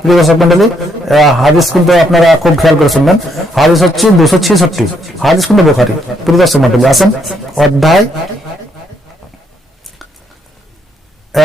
প্রিয় দর্শক মন্ডলী আহ, হাদিস কিন্তু আপনারা খুব খেয়াল করে শুনবেন। হাদিস হচ্ছে দুশো ছেষট্টি। হাদিস কিন্তু বোখারি। প্রিয় দর্শক মন্ডলী আসেন। অধ্যায়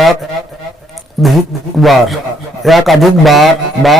এক বার এক অধিক বার বা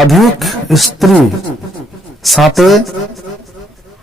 অধিক স্ত্রী সাথে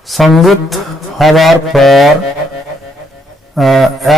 সংগীত হওয়ার পর আহ,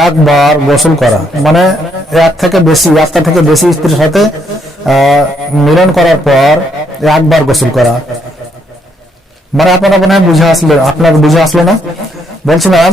একবার গোসল করা। মানে এক থেকে বেশি, একটা থেকে বেশি স্ত্রীর সাথে মিলন করার পর একবার গোসল করা। মানে আপনারা মনে হয় বুঝে আসলে, আপনার বুঝে আসলো না? বলছিলাম,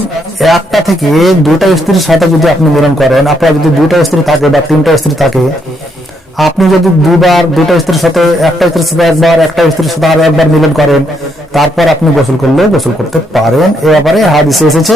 একটা থেকে দুটা স্ত্রীর সাথে যদি আপনি মিলন করেন, আপনার যদি দুটা স্ত্রী থাকে বা তিনটা স্ত্রী থাকে, আপনি যদি দুবার দুটা স্ত্রীর সাথে, একটা স্ত্রীর সাথে একবার, একটা স্ত্রীর সাথে আরও একবার মিলন করেন, তারপর আপনি গোসল করলেও গোসল করতে পারেন। এ ব্যাপারে হাদিসে এসেছে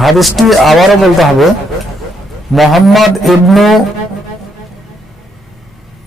হাদিসটি আবারও বলতে হবে, মোহাম্মদ ইবনু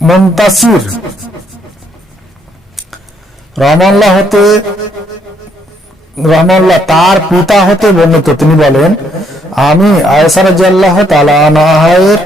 মুন্তাসির রহমাল্লাহ হতে রহমাল্লাহ তার পিতা হতে বর্ণিত। তিনি বলেন, আমি আয়সা রাজিয়াল্লাহ তালাহের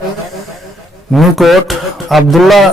নিকট আব্দুল্লাহ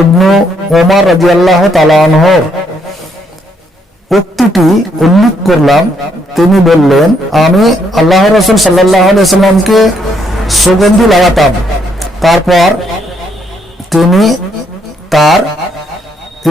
ইবনু ওমর রাজিয়াল্লাহ তালাহর উক্তিটি উল্লেখ করলাম। তিনি বললেন, আমি আল্লাহ রসুল সাল্লাহ সুগন্ধি লাগাতাম। তারপর তিনি তার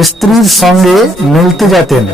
স্ত্রীর সঙ্গে মিলতে যেতেন।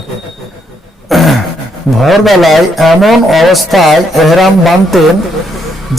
ভোরবেলায় এমন অবস্থায় এহরাম বাঁধতেন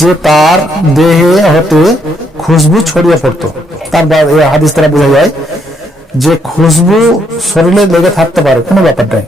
যে তার দেহে হতে খুশবু ছড়িয়ে পড়তো। তার হাদিস তারা বোঝা যায় যে খুশবু শরীরে লেগে থাকতে পারে, কোনো ব্যাপার নেই।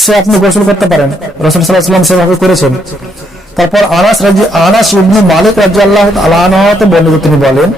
সে আপনি গোসল করতে পারেন। রসুল সাল্লাহাম সেভাবে করেছেন। তারপর আনাস রাজি, আনাস ইবনু মালিক রাজি আল্লাহ আলাহতে বর্ণিত তিনি বলেন,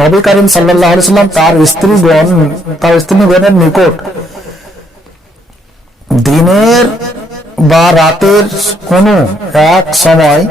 নবী করিম সাল্লাহ সাল্লাম তার স্ত্রীগণ, তার স্ত্রীগণের নিকট দিনের বা রাতের কোনো এক সময়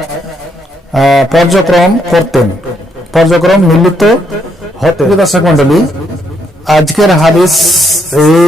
পর্যক্রম করতেন। পর্যক্রম মিলিত হতে দর্শক আজকের হাদিস এই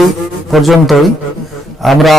পর্যন্তই। আমরা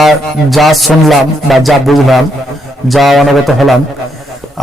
যা শুনলাম বা যা বুঝলাম, যা অনগত হলাম,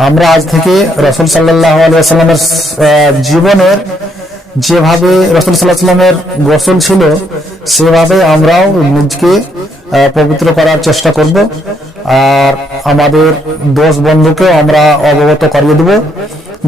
আমরা আজ থেকে রসুল সাল্লাহ আলিয়াল্লামের জীবনের যেভাবে রসুল সাল্লাহ সাল্লামের গোসল ছিল, সেভাবে আমরাও নিজকে পবিত্র করার চেষ্টা করব। আর আমাদের দোষ বন্ধুকেও আমরা অবগত করিয়ে দেব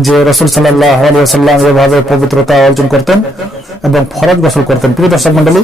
যে রসুল সাল্লাহ আলিয়া সাল্লাম এভাবে পবিত্রতা অর্জন করতেন। এবং ফরজ গোসল করতেন। প্রিয় দর্শক মন্ডলী